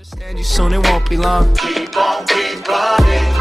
Understand you soon, it won't be long. Keep on, keep running.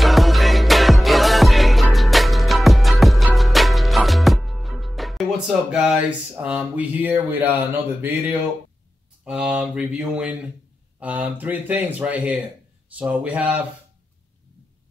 Running and running. Hey, what's up, guys? Um, we here with uh, another video um, reviewing um, three things right here. So we have,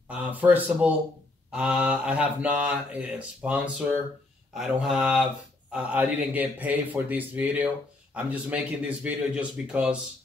uh, first of all, uh, I have not a sponsor. I don't have. Uh, I didn't get paid for this video. I'm just making this video just because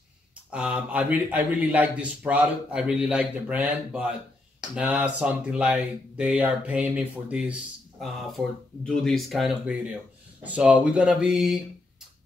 um, I really, I really like this product. I really like the brand, but not something like they are paying me for this uh, for do this kind of video. So we're gonna be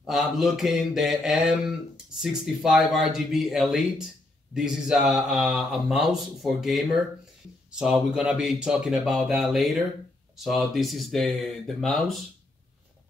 um, looking the M65 RGB Elite. This is a, a, a mouse for gamer. So we're gonna be talking about that later. So this is the the mouse.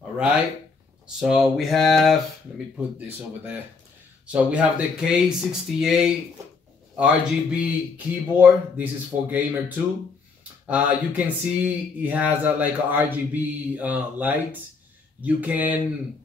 All right. So we have. Let me put this over there. So we have the K68 RGB keyboard. This is for gamer too. Uh, you can see it has a, like a RGB uh, light. You can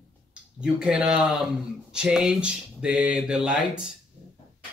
you can um, change the the light.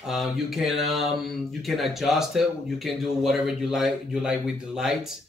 Uh, you can um, you can adjust it. You can do whatever you like you like with the lights.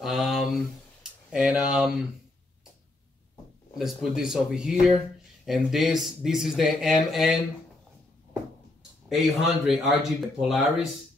Um, and um, let's put this over here. And this this is the MN 800 RGB Polaris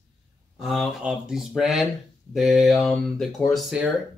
uh, of this brand. The um, the Corsair,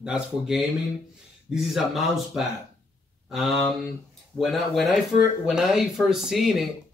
that's for gaming. This is a mouse pad. Um, when I when I first when I first seen it,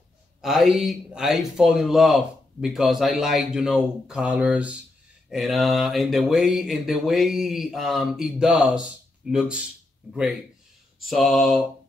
I I fall in love because I like you know colors and uh and the way and the way um it does looks great. So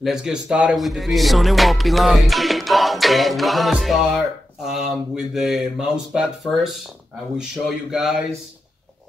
let's get started with the video. Soon, it won't be long. Okay. So we're gonna start um, with the mouse pad first. I will show you guys.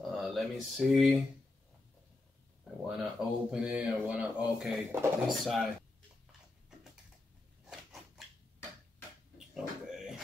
Uh, let me see. I wanna open it. I wanna okay this side. Okay.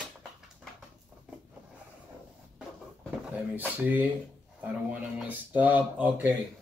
Let me see. I don't wanna mess up. Okay,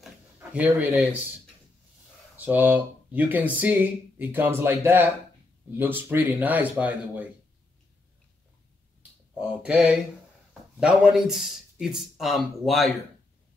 here it is. So you can see it comes like that. Looks pretty nice, by the way. Okay, that one it's it's um wire.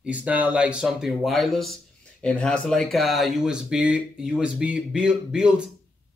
It's not like something wireless and has like a USB USB built built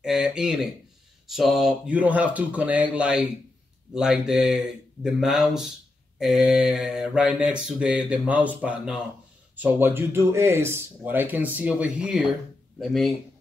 uh, in it. So you don't have to connect like like the the mouse uh, right next to the the mouse pad. No. So what you do is what I can see over here. Let me.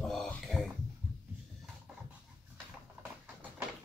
Okay.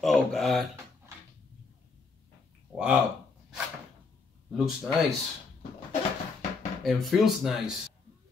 Oh God. Wow. Looks nice. And feels nice.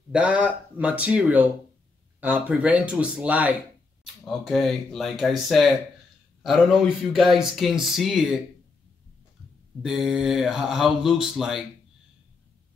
That material uh, prevent to slide. Okay, like I said, I don't know if you guys can see it. The how it looks like.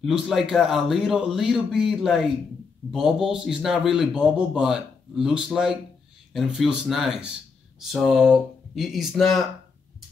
Looks like a, a little little bit like bubbles. It's not really bubble, but looks like and feels nice. So it- it's not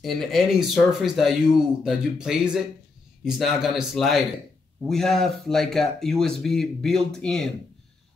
in any surface that you that you place it, it's not gonna slide it. We have like a USB built in.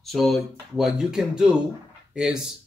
So what you can do is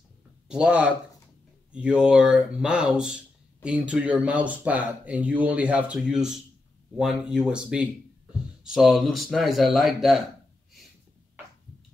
plug your mouse into your mouse pad and you only have to use one USB. So it looks nice. I like that.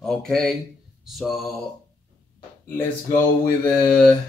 Okay, so let's go with the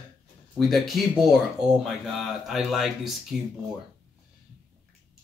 with the keyboard. Oh my god, I like this keyboard.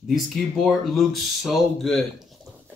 This keyboard looks so good.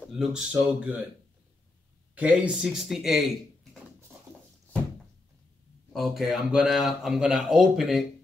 Looks so good. K68. Okay, I'm gonna I'm gonna open it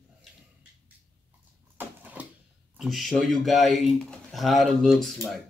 to show you guys how it looks like.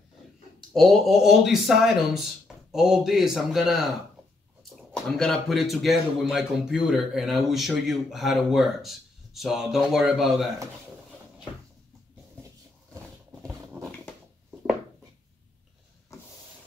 All, all, all these items, all this, I'm gonna I'm gonna put it together with my computer and I will show you how it works. So don't worry about that.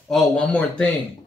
Oh, one more thing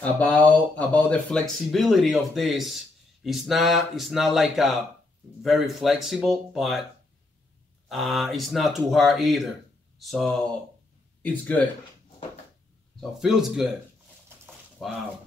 about about the flexibility of this. It's not it's not like a very flexible, but uh, it's not too hard either. So it's good. So feels good. Wow.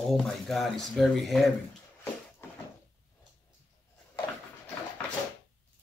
Oh my God, it's very heavy.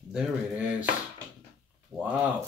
There it is. Wow.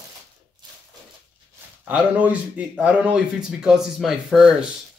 I don't know. If, I don't know if it's because it's my first,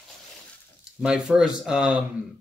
my first um,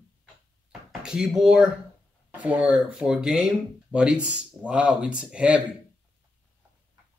keyboard for for game, but it's wow, it's heavy.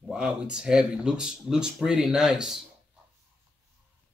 Wow, it's heavy. Looks looks pretty nice.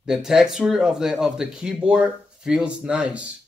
The texture of the of the keyboard feels nice.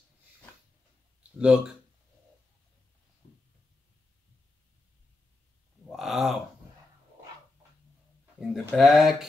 Look. Wow. In the back.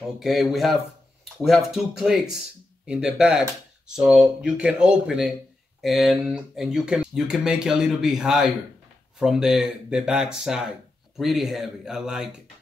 Okay, we have we have two clicks in the back so you can open it and and you can you can make it a little bit higher from the the back side pretty heavy. I like it.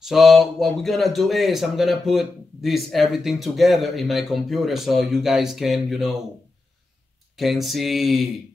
So what we're gonna do is i'm gonna put this everything together in my computer so you guys can you know can see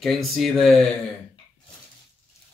can see the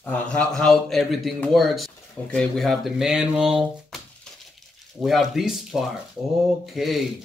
uh, how, how everything works. Okay we have the manual. We have this part. Okay.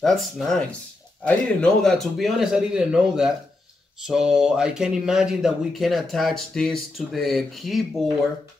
That's nice. I didn't know that. To be honest i didn't know that so I can imagine that we can attach this to the keyboard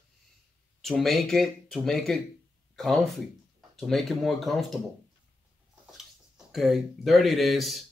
to make it to make it comfy, to make it more comfortable. Okay, there it is.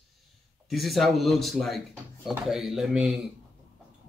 This is how it looks like. Okay, let me.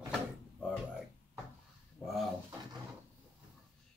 Okay, all right. Wow.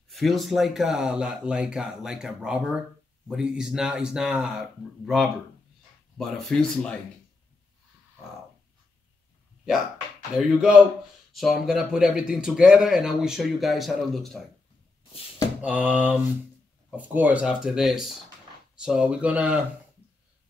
Feels like a like a like a rubber, but it's not. It's not rubber, but it feels like. Wow yeah, there you go. So I'm gonna put everything together and I will show you guys how it looks like. Um, of course, after this. So we're gonna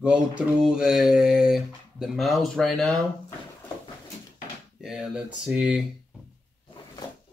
go through the the mouse right now. Yeah, let's see.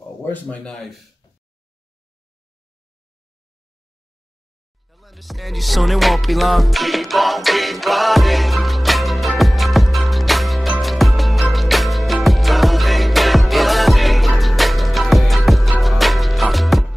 Oh, where's my knife? They'll understand you soon, it won't be long. Keep on, keep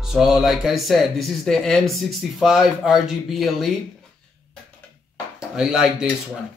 So like I said, this is the M65 RGB Elite. I like this one.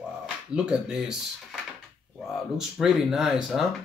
Wow, look at this. Wow, looks pretty nice, huh?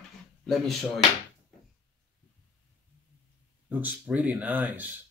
Let me show you. Looks pretty nice.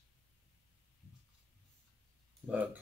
Look.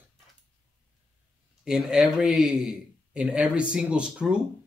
In every in every single screw,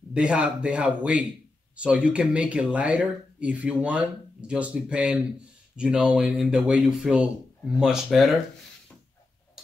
they have they have weight. So you can make it lighter if you want. Just depend, you know, in, in the way you feel much better.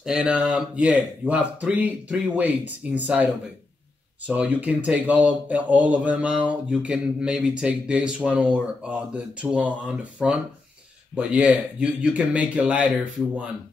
And um, yeah, you have three three weights inside of it. So you can take all of, all of them out. You can maybe take this one or uh, the two on, on the front. But yeah, you, you can make it lighter if you want.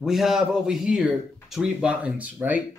We have over here three buttons, right?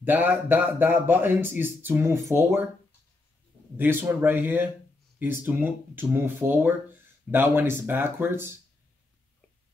That that that buttons is to move forward. This one right here is to move to move forward. That one is backwards.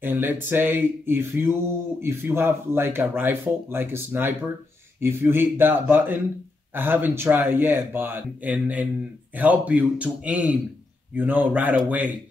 And let's say if you if you have like a rifle, like a sniper, if you hit that button, I haven't tried yet, but and and help you to aim, you know, right away,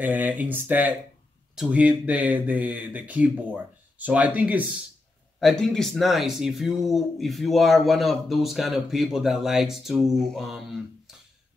uh, instead to hit the the the keyboard. So I think it's I think it's nice if you if you are one of those kind of people that likes to um,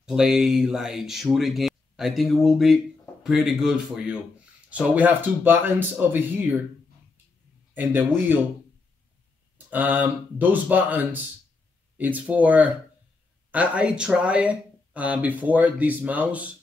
play like shooter game. I think it will be pretty good for you. So we have two buttons over here and the wheel. Um, those buttons, it's for I, I try uh, before this mouse,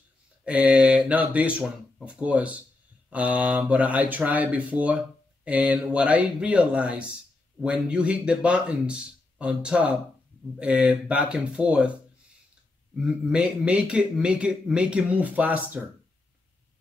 uh, not this one, of course, um, but I tried before. And what I realized when you hit the buttons on top, uh, back and forth, make make it make it make it move faster.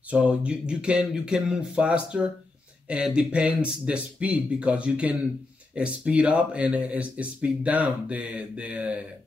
So you you can you can move faster. It depends the speed because you can uh, speed up and uh, speed down the the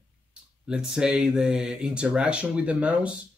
let's say the interaction with the mouse.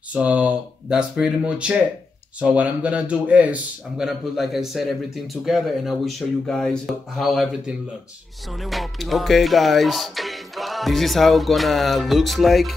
So that's pretty much it. So what I'm gonna do is I'm gonna put like I said everything together and I will show you guys how everything looks. Soon it won't be long. Okay guys, this is how gonna looks like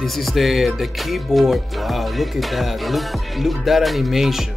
this is the the keyboard wow look at that look look that animation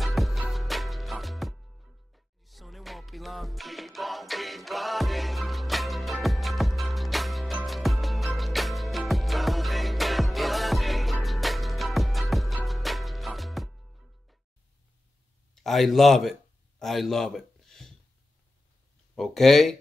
I love it. I love it. Okay.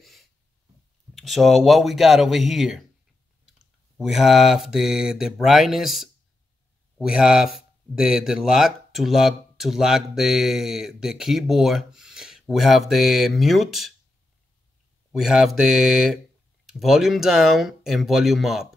So what we got over here? We have the the brightness. We have the the lock to lock to lock the the keyboard. We have the mute. We have the volume down and volume up.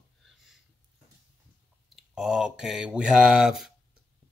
Okay, we have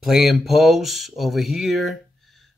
play and pause over here,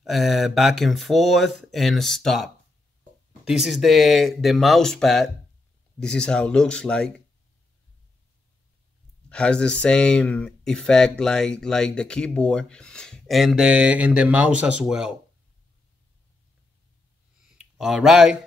uh, back and forth, and stop. This is the the mouse pad. This is how it looks like. Has the same effect like like the keyboard, and the and the mouse as well. All right,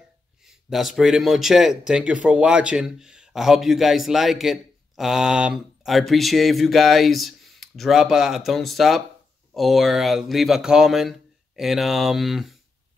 that's pretty much it. Thank you for watching. I hope you guys like it. Um, I appreciate if you guys drop a, a thumbs up or uh, leave a comment. And um,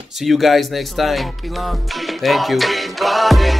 see you guys next time. Thank you.